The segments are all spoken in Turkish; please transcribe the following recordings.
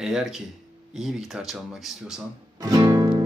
Eğer ki iyi bir gitar çalmak istiyorsan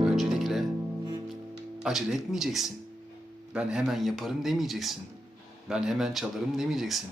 öncelikle acele etmeyeceksin. Ben hemen yaparım demeyeceksin. Ben hemen çalarım demeyeceksin.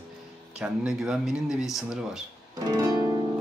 Kendine güvenmenin de bir sınırı var.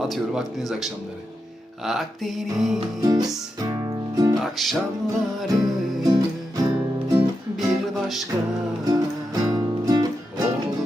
Atıyorum Akdeniz akşamları. Akdeniz akşamları bir başka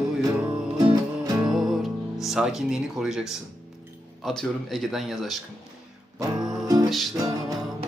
oluyor. Sakinliğini koruyacaksın. Atıyorum Ege'den yaz aşkım. Başlamam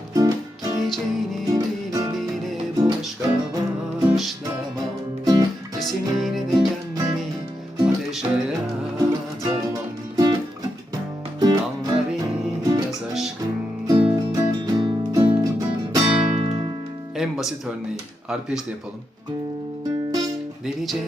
gideceğini bile bile başka başlamam. Ve seninle de kendimi ateşe atamam. Anla beni yaz aşkım. En basit örneği arpej de yapalım. Delice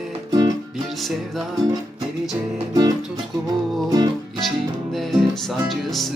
bir sevda, delice bir tutku bu. İçimde sancısı,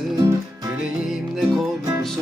yüreğimde korkusu.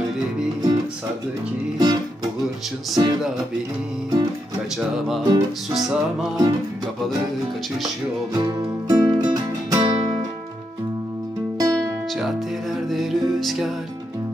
Öyle bir sardı ki bu hırçın sevda beni. Kaçamam, susamam, kapalı kaçış yolu. Caddelerde rüzgar,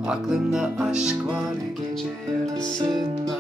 aklımda aşk var gece yarısında.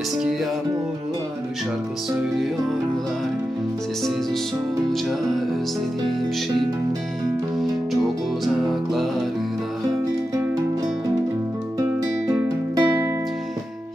Eski yağmurlar şarkı söylüyorlar Sessiz usulca özlediğim şimdi Çok uzaklarda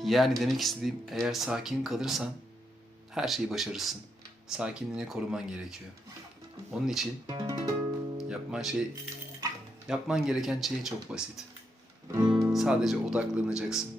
Yani demek istediğim eğer sakin kalırsan her şeyi başarırsın. Sakinliğini koruman gerekiyor. Onun için yapman şey yapman gereken şey çok basit. Sadece odaklanacaksın.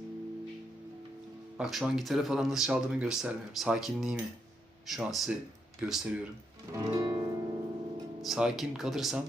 Bak şu an gitarı falan nasıl çaldığımı göstermiyorum. Sakinliğimi şu an size gösteriyorum. Sakin kalırsan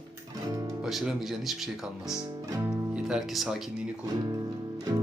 başaramayacağın hiçbir şey kalmaz. Yeter ki sakinliğini koru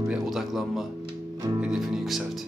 ve odaklanma. Hedefini yükselt.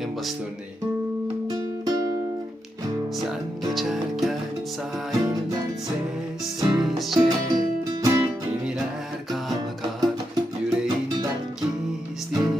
En basit örneği. Sen geçerken sahilden sessizce Gemiler kalkar yüreğinden gizlice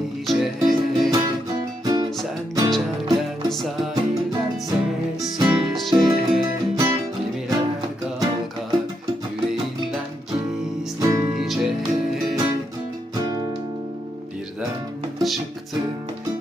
çıktı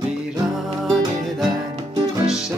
viraneden Koşa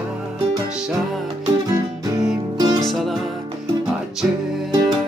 koşa indim kumsala. Acı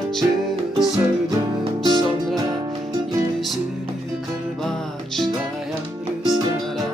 acı sövdüm sonra. Yüzünü kırbaçlayan rüzgara.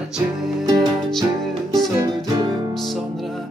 Acı acı sövdüm sonra.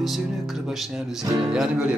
Yüzünü kırbaçlayan rüzgara. Yani böyle